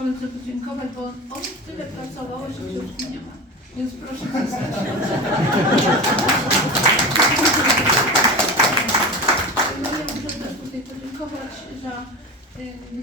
koledze podziękować, bo on tyle pracował, że książki nie ma. Więc proszę pisać. No ja muszę też tutaj podziękować za ym,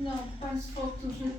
no, Państwo, którzy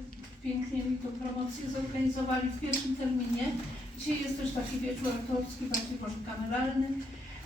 pięknie mi tą promocję zorganizowali w pierwszym terminie. Dzisiaj jest też taki wieczór autorski, bardziej może kameralny,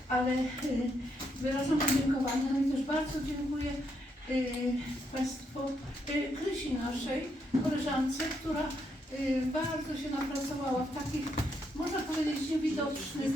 ale y, wyrażam podziękowania. No i też bardzo dziękuję y, Państwu, y, Krysi naszej, koleżance, która y, bardzo się napracowała w takich, można powiedzieć, niewidocznych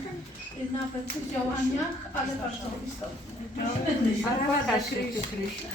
y, nawet działaniach, ale bardzo istotnych. Prosimy Krysiu. Się Kryś.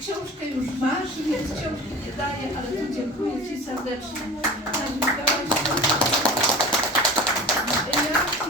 Książkę już masz, więc książki nie daję, ale tu dziękuję Ci serdecznie. Nadziwiałaś się.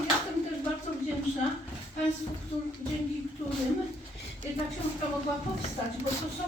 Ja jestem też bardzo wdzięczna Państwu, dzięki którym y, ta książka mogła powstać, bo to są,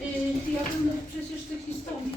y, ja bym przecież tych historii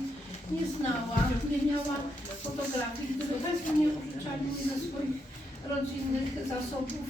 nie znała, nie miała fotografii, gdyby Państwo nie użyczali ze swoich rodzinnych zasobów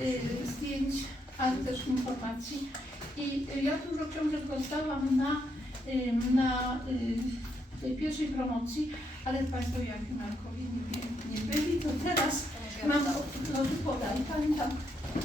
y, zdjęć, ale też informacji. I y, ja dużo książek rozdałam na, y, na y, tej pierwszej promocji, ale Państwo jak Markowi nie, nie byli, to teraz mam no, podaj Pani tam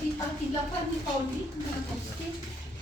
i, a, i dla Pani Oli Krakowskiej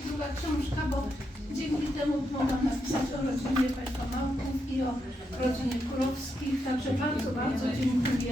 druga książka, bo dzięki temu mogłam napisać o rodzinie Państwa Małków i o rodzinie Kurowskich, także bardzo, bardzo dziękuję.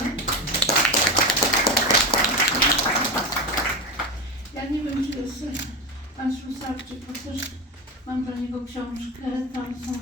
Ja nie wiem, czy jest pan Ślusarczyk, bo też mam dla niego książkę. Tam są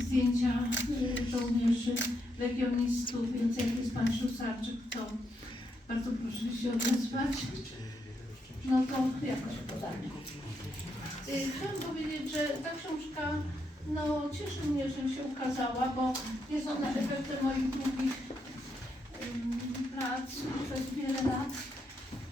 zdjęcia y, żołnierzy, legionistów, więc jak jest pan Ślusarczyk, to bardzo proszę się odezwać. No to jakoś podanie. Y, Chciałam powiedzieć, że ta książka no, cieszy mnie, że się ukazała, bo jest ona efektem moich długich prac przez wiele lat.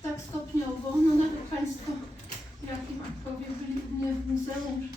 Tak stopniowo, no nawet Państwo, jak Markowie byli u mnie w muzeum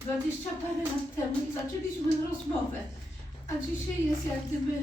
20 parę lat temu i zaczęliśmy rozmowę. A dzisiaj jest jak gdyby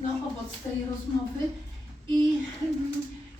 no, owoc tej rozmowy. I,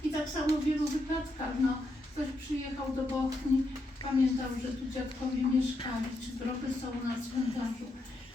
I tak samo w wielu wypadkach, no, ktoś przyjechał do Bochni, pamiętał, że tu dziadkowie mieszkali, czy groby są na cmentarzu.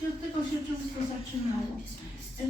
I od tego się często zaczynało.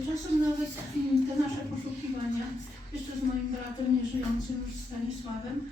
Czasem nawet mm, te nasze poszukiwania, jeszcze z moim bratem nieżyjącym już Stanisławem,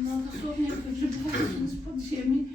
no dosłownie wygrzebaliśmy z podziemi,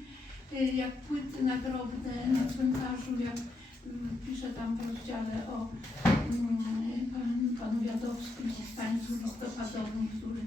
y, jak płyty nagrobne na cmentarzu, jak mm, pisze tam w rozdziale o mm, pan, panu Wiadowskim, powstańcu listopadowym, który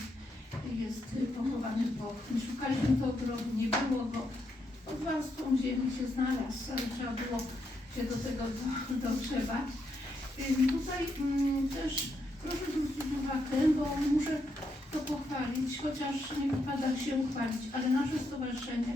jest y, Szukaliśmy tego grobu, nie było go. Pod warstwą ziemi się znalazł, ale trzeba było się do tego do, dogrzewać. Y, Tutaj też proszę zwrócić uwagę, bo muszę to pochwalić, chociaż nie wypada się uchwalić, ale nasze stowarzyszenie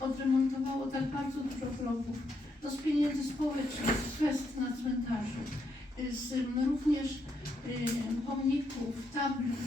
odremontowało tak bardzo dużo grobów, no z pieniędzy społecznych, z fest na cmentarzu, y, z również y, pomników, tablic,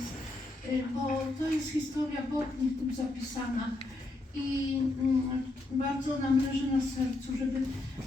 bo to jest historia Bochni w tym zapisana i mm, bardzo nam leży na sercu, żeby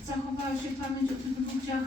zachowała się pamięć o tych ludziach,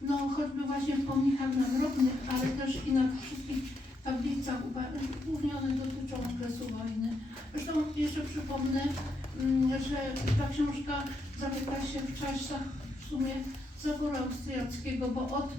no choćby właśnie w pomnikach nagrobnych, ale też i na wszystkich tablicach, głównie one dotyczą okresu wojny. Zresztą jeszcze przypomnę, mm, że ta książka zamyka się w czasach w sumie zaboru austriackiego, bo od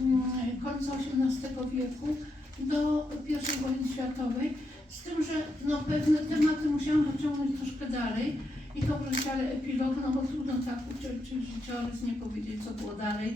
mm, końca XVIII wieku do I wojny światowej, z tym, że no, pewne tematy musiałam pociągnąć troszkę dalej i to w rozdziale epilog, no bo trudno tak uciąć życiorys, nie powiedzieć co było dalej,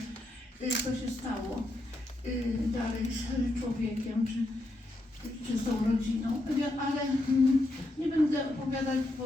y, co się stało y, dalej z człowiekiem, czy, czy z tą rodziną. Ale mm, nie będę opowiadać, bo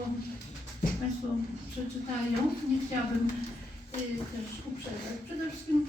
Państwo przeczytają. Nie chciałabym y, też uprzedzać. Przede wszystkim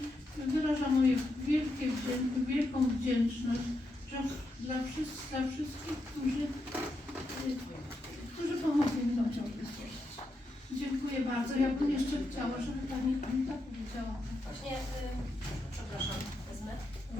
ja bym jeszcze chciała, żeby Pani Anita powiedziała. Właśnie, y, przepraszam, wezmę.